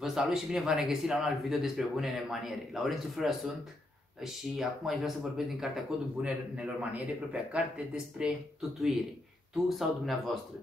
Vă salut și bine v-am regăsit la un alt video despre bunele maniere. Laurențiu Florea sunt și acum aș vrea să vorbesc din cartea Codul Bunelor Maniere, propria carte despre tutuire. Tu sau dumneavoastră.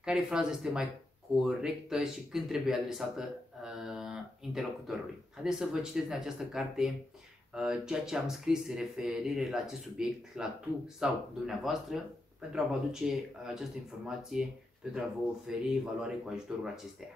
Care frază este mai corectă și când trebuie adresată uh, interlocutorului. Haideți să vă citeți în această carte uh, ceea ce am scris referire la acest subiect, la tu sau dumneavoastră, pentru a vă aduce această informație, pentru a vă oferi valoare cu ajutorul acesteia.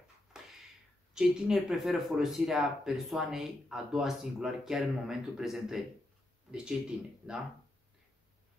Cei tineri preferă folosirea persoanei a doua singular chiar în momentul prezentării. Deci cei tineri, da?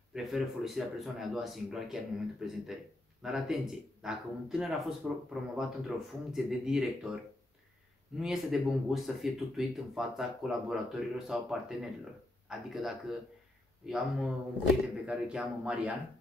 Preferă folosirea persoanei a doua singular chiar în momentul prezentării. Dar atenție, dacă un tânăr a fost promovat într-o funcție de director, nu este de bun gust să fie tutuit în fața colaboratorilor sau partenerilor. Adică dacă eu am uh, un prieten pe care îl cheamă Marian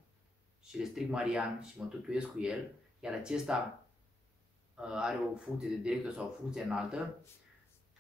și le stric Marian și mă tutuiesc cu el, iar acesta Uh, are o funcție de director sau o funcție înaltă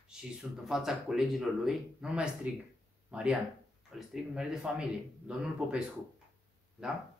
și sunt în fața colegilor lui, nu mai strig Marian, îl strig numele de familie, domnul Popescu. Da?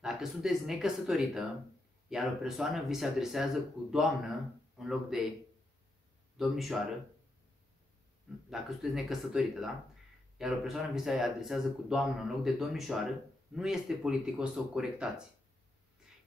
Dacă sunteți necăsătorită, iar o persoană vi se adresează cu doamnă în loc de domnișoară, dacă sunteți necăsătorită, da? Iar o persoană vi se adresează cu doamnă în loc de domnișoară, nu este politicos să o corectați.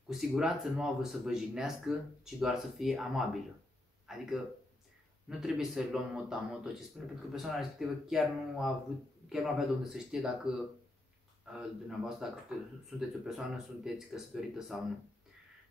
Cu siguranță nu a vrut să vă jignească, ci doar să fie amabilă. Adică nu trebuie să luăm moto ce spune, pentru că persoana respectivă chiar nu a avut, chiar nu avea de unde să știe dacă uh, dumneavoastră, dacă sunteți o persoană, sunteți căsătorită sau nu.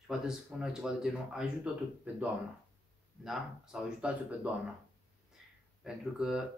Și poate să spună ceva de genul, ajută totul pe doamna, da? Sau ajutați-o pe doamna. Pentru că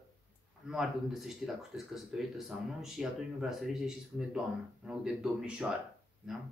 nu are de unde să știe dacă sunteți căsătorită sau nu și atunci nu vrea să riște și spune doamnă, în loc de domnișoară, da?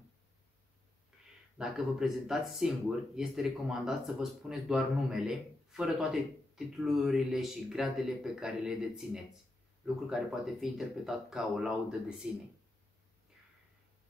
Dacă vă prezentați singur, este recomandat să vă spuneți doar numele, fără toate titlurile și gradele pe care le dețineți, lucru care poate fi interpretat ca o laudă de sine.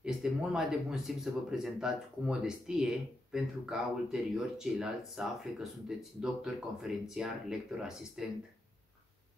Este mult mai de bun simț să vă prezentați cu modestie pentru ca ulterior ceilalți să afle că sunteți doctor, conferențiar, lector, asistent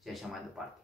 și așa mai departe.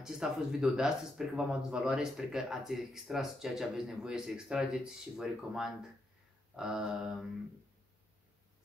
Acesta a fost video de astăzi, sper că v-am adus valoare, sper că ați extras ceea ce aveți nevoie să extrageți și vă recomand uh,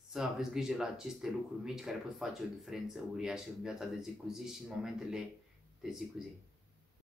să aveți grijă la aceste lucruri mici care pot face o diferență uriașă în viața de zi cu zi și în momentele de zi cu zi.